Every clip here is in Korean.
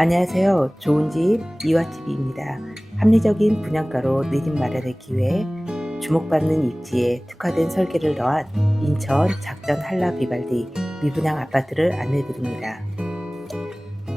안녕하세요. 좋은 집 이화TV입니다. 합리적인 분양가로 내 집 마련의 기회, 주목받는 입지에 특화된 설계를 더한 인천 작전 한라 비발디 미분양 아파트를 안내드립니다.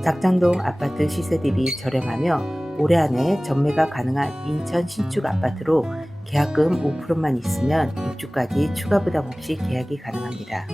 작전동 아파트 시세 대비 저렴하며 올해 안에 전매가 가능한 인천 신축 아파트로 계약금 5%만 있으면 입주까지 추가 부담 없이 계약이 가능합니다.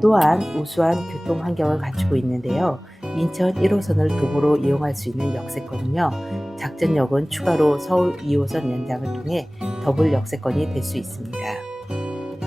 또한 우수한 교통 환경을 갖추고 있는데요. 인천 1호선을 도보로 이용할 수 있는 역세권이며 작전역은 추가로 서울 2호선 연장을 통해 더블 역세권이 될 수 있습니다.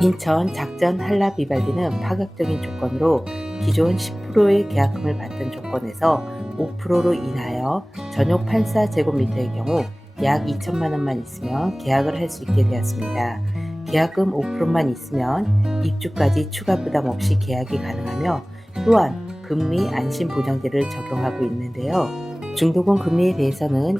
인천 작전 한라 비발디는 파격적인 조건으로 기존 10%의 계약금을 받던 조건에서 5%로 인하여 전용 84제곱미터의 경우 약 2천만 원만 있으면 계약을 할 수 있게 되었습니다. 계약금 5%만 있으면 입주까지 추가 부담 없이 계약이 가능하며 또한 금리 안심 보장제를 적용하고 있는데요. 중도금 금리에 대해서는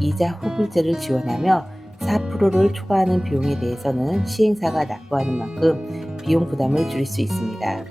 이자 후불제를 지원하며 4%를 초과하는 비용에 대해서는 시행사가 납부하는 만큼 비용 부담을 줄일 수 있습니다.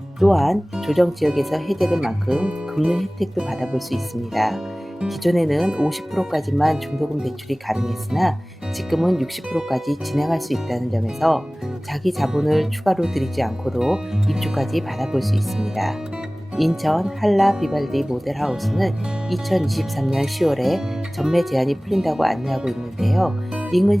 또한 조정 지역에서 해제된 만큼 금융 혜택도 받아볼 수 있습니다. 기존에는 50%까지만 중도금 대출이 가능했으나 지금은 60%까지 진행할 수 있다는 점에서 자기 자본을 추가로 들이지 않고도 입주까지 받아볼 수 있습니다. 인천 한라 비발디 모델하우스는 2023년 10월에 전매 제한이 풀린다고 안내하고 있는데요. 인근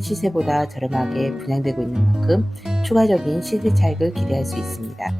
시세보다 저렴하게 분양되고 있는 만큼 추가적인 시세 차익을 기대할 수 있습니다.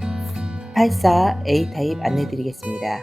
84 A타입 안내드리겠습니다.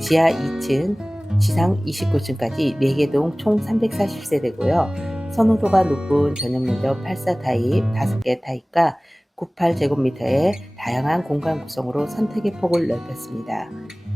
지하 2층, 지상 29층까지 4개 동 총 340세대고요. 선호도가 높은 전용 면적 84 타입 5개 타입과 98제곱미터의 다양한 공간 구성으로 선택의 폭을 넓혔습니다.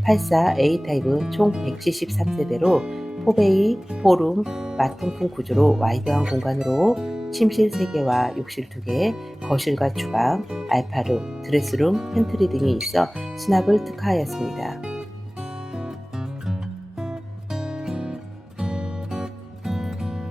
84A 타입은 총 173세대로 포베이, 포룸, 마통풍 구조로 와이드한 공간으로 침실 3개와 욕실 2개, 거실과 주방, 알파룸, 드레스룸, 팬트리 등이 있어 수납을 특화하였습니다.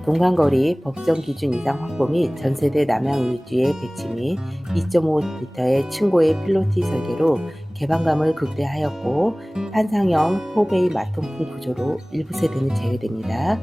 동간거리 법정 기준 이상 확보 및 전세대 남양 위주의 배치 및 2.5m의 층고의 필로티 설계로 개방감을 극대하였고 판상형 포베이 마통풍 구조로 일부 세대는 제외됩니다.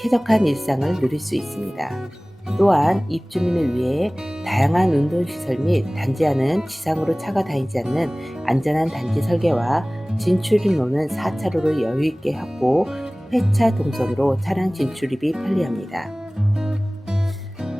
쾌적한 일상을 누릴 수 있습니다. 또한 입주민을 위해 다양한 운동시설 및 단지 안은 지상으로 차가 다니지 않는 안전한 단지 설계와 진출입로는 4차로를 여유있게 확보, 회차 동선으로 차량 진출입이 편리합니다.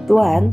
또한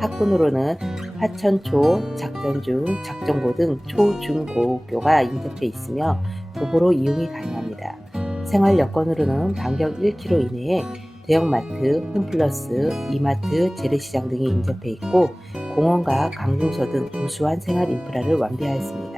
학군으로는 하천초, 작전중, 작전고 등 초, 중, 고교가 인접해 있으며 도보로 이용이 가능합니다. 생활 여건으로는 반경 1km 이내에 대형마트, 홈플러스, 이마트, 재래시장 등이 인접해 있고 공원과 관공서 등 우수한 생활 인프라를 완비하였습니다.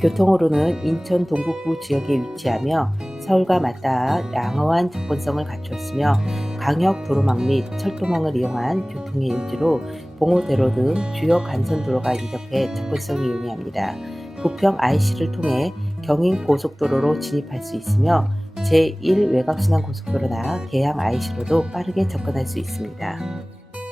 교통으로는 인천 동북부 지역에 위치하며 서울과 맞닿아 양호한 접근성을 갖추었으며 광역 도로망 및 철도망을 이용한 교통의 일지로 봉오대로 등 주요 간선도로가 인접해 접근성이 용이합니다. 부평 IC를 통해 경인 고속도로로 진입할 수 있으며 제1 외곽순환 고속도로나 계양 IC로도 빠르게 접근할 수 있습니다.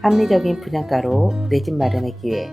합리적인 분양가로 내 집 마련의 기회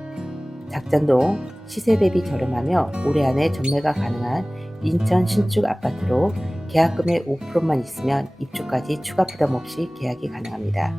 작전동 시세 대비 저렴하며 올해 안에 전매가 가능한 인천 신축 아파트로 계약금의 5%만 있으면 입주까지 추가 부담 없이 계약이 가능합니다.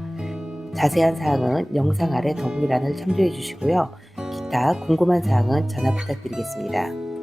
자세한 사항은 영상 아래 더보기란을 참조해 주시고요. 기타 궁금한 사항은 전화 부탁드리겠습니다.